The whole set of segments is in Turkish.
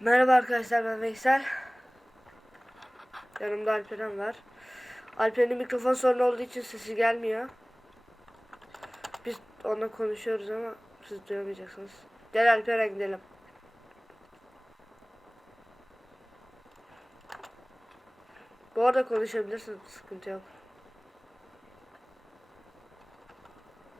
Merhaba arkadaşlar ben Veysel. Yanımda Alperen var. Alperen'in mikrofon sorunu olduğu için sesi gelmiyor. Biz onunla konuşuyoruz ama siz duyamayacaksınız. Gel Alperen gidelim. Bu arada konuşabilirsin sıkıntı yok.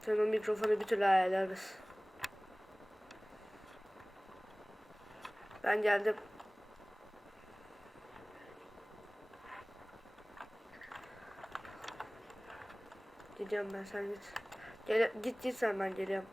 Sen o mikrofonu bir türlü ayarlarız. Ben geldim. Gidiyorum ben sen git. Gel, git git sen ben geliyorum.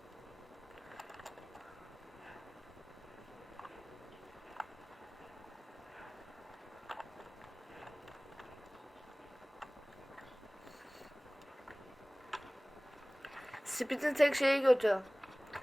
Speed'in tek şeyi kötü.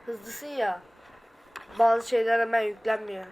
Hızlısın ya. Bazı şeyler hemen yüklenmiyor.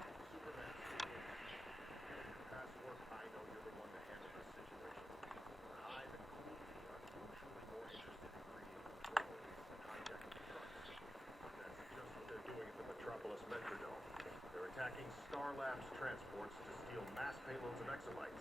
Transports to steal mass payloads of exobytes.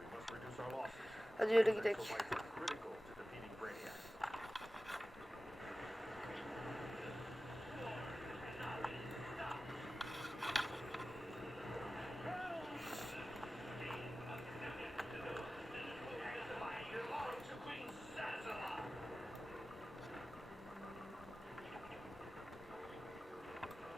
We must reduce our losses. Hadi yürü gidelim.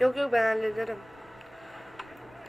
Yok yok ben hallederim.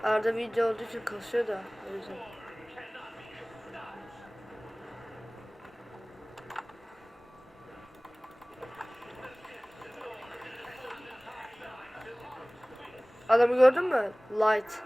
Arada video olduğu için kasıyor da o yüzden. Adamı gördün mü? Light.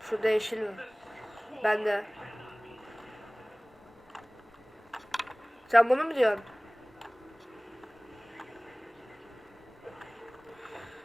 Şurada yeşil mi? Ben de. Sen bunu mu diyorsun?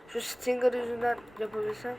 Şu Stinger yüzünden yapabilsem.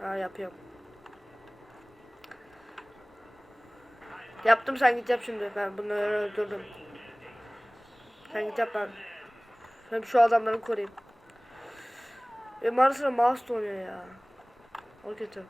Ha yapıyorum. Yaptım sen git yap şimdi. Ben bunları öldürdüm. Sen git yap ben. Hem şu adamları koruyayım. Benim ara sıra mouse oynuyor ya. O kötü.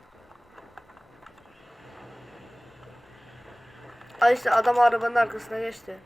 Ay işte adam arabanın arkasına geçti.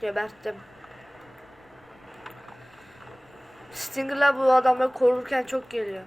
Geberttim. Stinger'lar bu adamları korurken çok geliyor.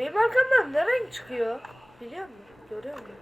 Benim arkamdan ne renk çıkıyor? Biliyor musun? Görüyor musun?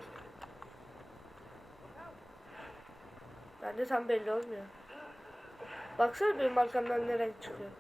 Bende tam belli olmuyor. Baksana benim arkamdan ne renk çıkıyor.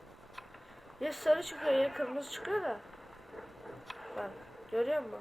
Ya sarı çıkıyor ya kırmızı çıkıyor da. Bak görüyor musun?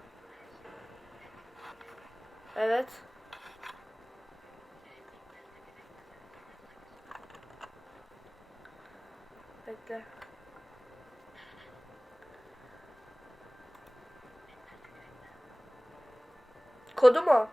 Evet. Bekle. Kodu mu?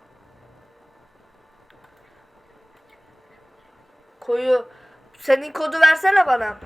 Koyu. Senin kodu versene bana.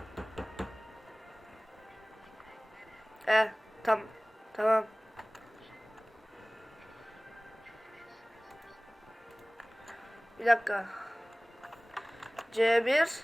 E, tam tamam. Bir dakika. C1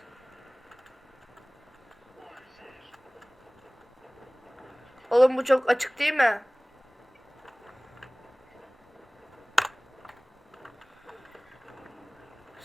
Oğlum bu çok açık değil mi?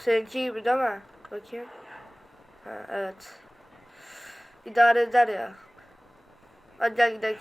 Seninki gibi değil mi? Bakayım. Ha, evet. İdare eder ya. Hadi gel gidelim.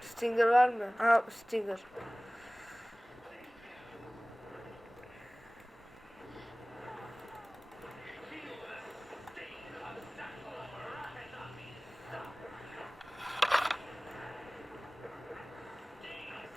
Stinger var mı? Ha Stinger.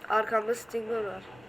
Arkamda Stinger var.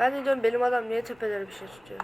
Ben de diyorum benim adam niye tepelere bir şey tutuyor.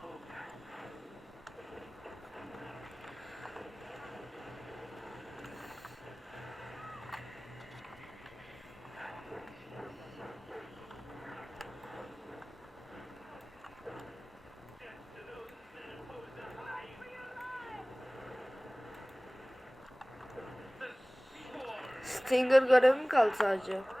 Stinger görevim kaldı sadece.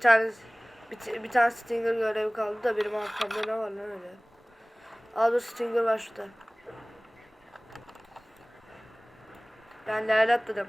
Bir tane bir, bir tane Stinger görevi kaldı da benim arkamda ne var lan öyle. Aa dur Stinger var şurada. Ben level atladım.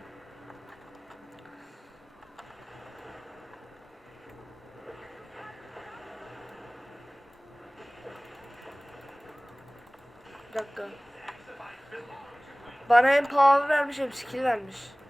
Bir dakika. Bana hem power vermiş hem skill vermiş.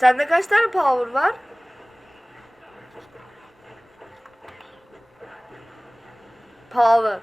Sende kaç tane power var? Power.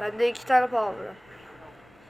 Bende iki tane power.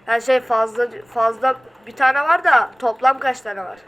Her şey fazla fazla bir tane var da toplam kaç tane var?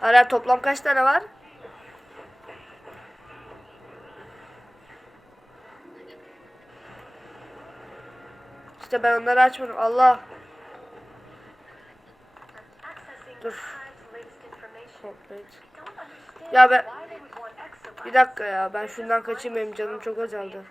Hala toplam kaç tane var? İşte ben onları açmadım. Allah. Dur. Ya ben bir dakika ya ben şundan kaçayım canım çok azaldı.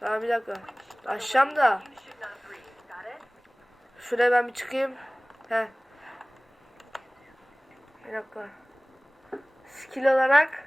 Tamam bir dakika. Aşacağım da. Şuraya ben bir çıkayım. He. Bir dakika. Skill olarak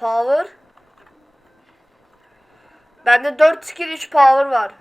Power Bende 4 skill 3 power var.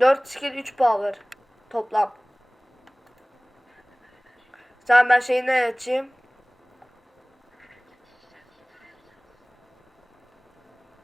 4 skill 3 power toplam. Tamam ben şeyi ne açayım?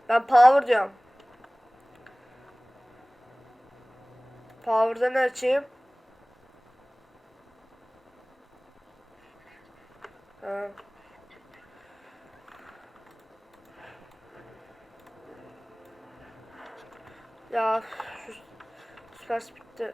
Ben power diyorum. Power'da ne açayım? Ha. Ya şu süper speed'de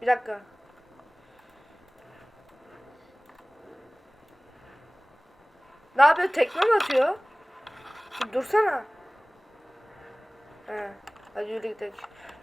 bir dakika. Ne yapıyor? Tekme mi atıyor? Dursana. He. Hadi yürü gidelim.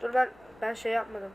Dur ben ben şey yapmadım.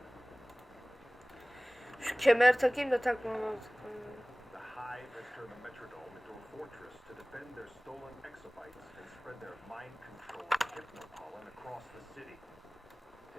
Şu kemeri takayım da takmam lazım.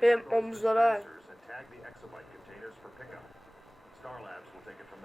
Benim omuzlara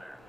there.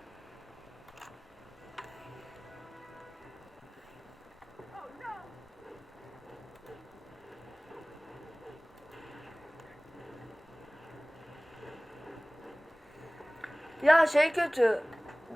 Ya şey kötü.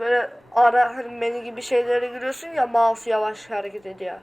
Böyle ara hani menü gibi şeylere giriyorsun ya mouse yavaş hareket ediyor.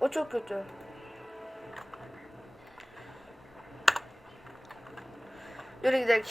O çok kötü. Yürü gidelim.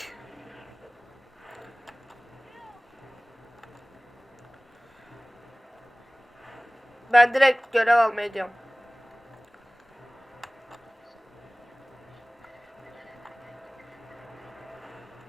Ben direkt görev almaya gidiyorum.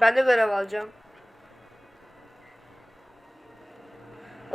Ben de görev alacağım.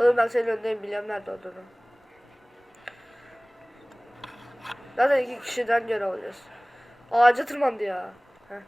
Oğlum ben senin önündeyim biliyorum nerede olduğunu. Zaten iki kişiden görev alacağız. Ağaca tırmandı ya. Heh.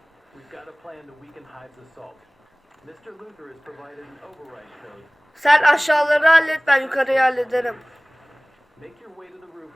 Sen aşağıları hallet ben yukarıyı hallederim.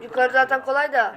Yukarı zaten kolay da.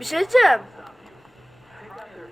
Bir şey diyeceğim.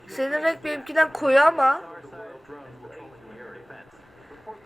Senin renk benimkinden koyu ama.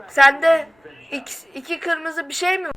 Sende iki, iki kırmızı bir şey mi?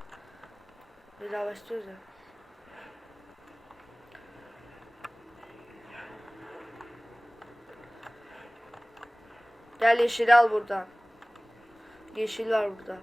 Bir daha başlıyoruz ya. Gel yeşili al buradan. Yeşil var burada.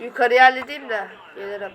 Yukarıya halledeyim de gelirim.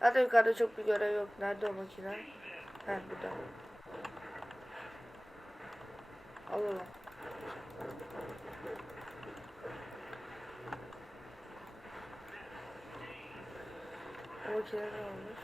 Zaten yukarıda çok bir görev yok. Nerede o makine? Heh burada. Al ulan. O makine ne olmuş?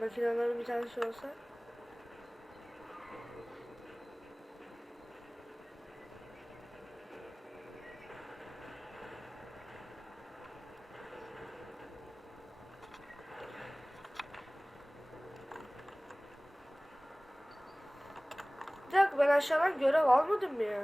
Makinelerin bir tanesi olsa ben görev almadım ya?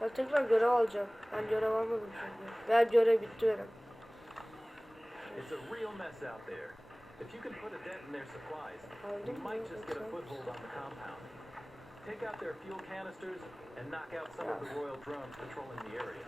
Ben tekrar görev alacağım. Ben görev almadım çünkü. Veya görev bitti benim. It's a real mess out there. If you can put a dent in their supplies, you might just get a foothold on the compound. Take out their fuel canisters and knock out some of the Royal drones patrolling the area.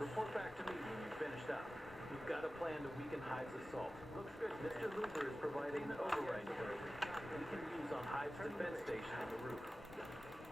Report back to me when you've finished up. We've got a plan to weaken Hive's assault. Looks good. Mr. Luther is providing an override code we can use on Hive's defense station on the roof.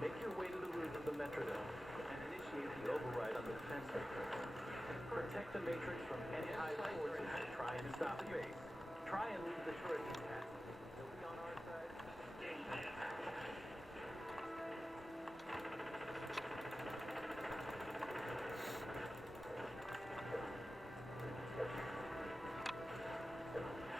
Make your way to the roof of the Metrodome and initiate the override on the defense matrix. Protect the matrix from any high forces try and stop you. Try and leave the turret intact.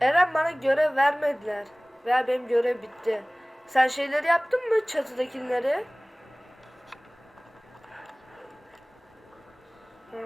Eren bana görev vermediler. Veya benim görev bitti. Sen şeyleri yaptın mı çatıdakileri? Ha.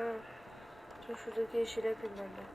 Şuradaki yeşil yapayım ben de.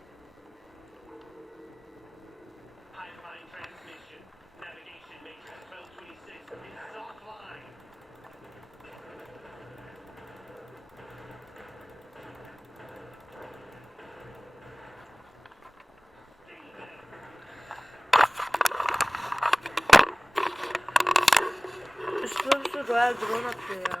Royal Drone atıyor ya.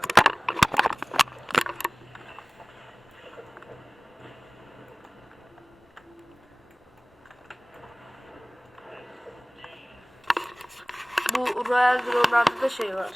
Bu Royal Drone'larda da şey var.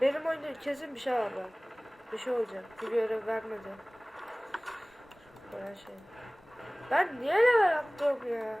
Benim oyunda kesin bir şey var. Bir şey olacak. Bir görev vermedi. Böyle şey. Ben niye level yaptım ya?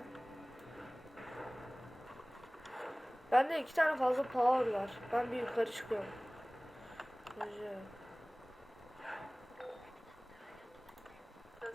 Bende iki tane fazla power var. Ben bir yukarı çıkıyorum. Güzel.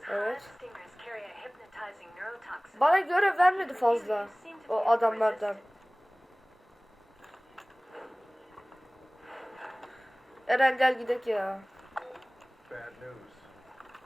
Evet. Bana görev vermedi fazla. O adamlardan. Eren gel gidelim ya. Bad news.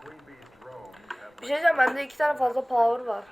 Queen Bee's Bir şey diyeceğim bende iki tane fazla power var.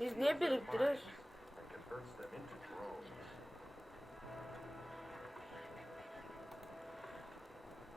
Biz niye biriktiriyoruz?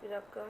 Bir dakika.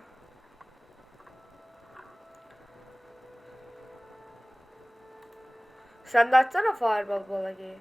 Sen de açsana Fireball balagayı.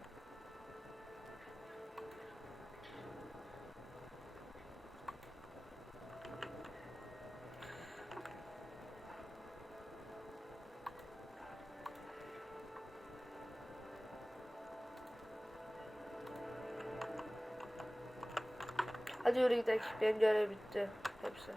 Hadi yürü gidelim. Benim görev bitti. Hepsi.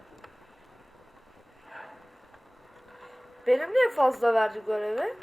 Benim niye fazla verdi görevi?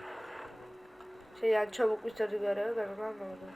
Şey yani çabuk bitirdi görevi ben onu anlamadım.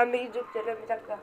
Ben bir gidip geliyorum bir dakika.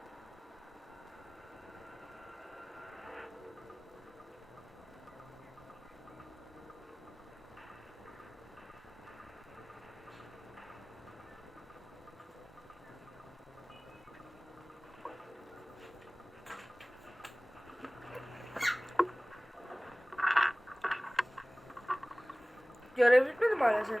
Görev bitmedi mi hala senin?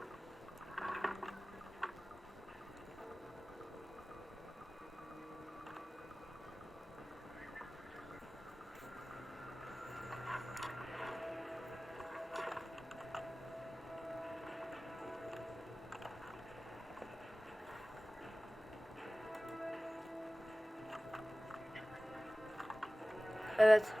Evet.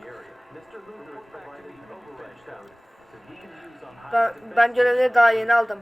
The area. Mr. Luther provided the overwretched out so he can use on Ben, ben görevleri daha yeni aldım.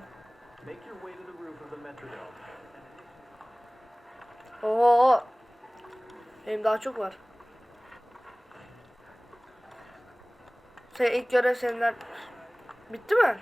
Oo. Benim daha çok var. Sen ilk görev senden bitti mi?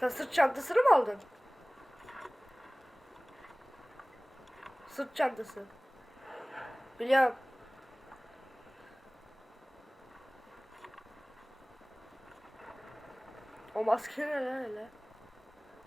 Sen sırt çantasını mı aldın? Sırt çantası. Biliyorum. O maske ne lan öyle?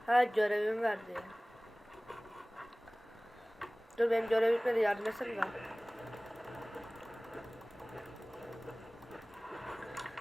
Ha görevim verdi ya. Dur benim görev bitmedi yardım etsene daha.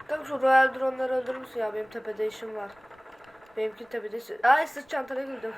Kanka şu Royal Drone'ları öldürür müsün ya? Benim tepede işim var. Benimki tepede işim. Ay sırt çantana girdim.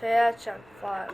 Şey açacağım. Fire.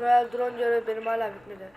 Royal Drone görevi benim hala bitmedi.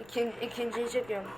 İkin, ikinciyi çekiyorum.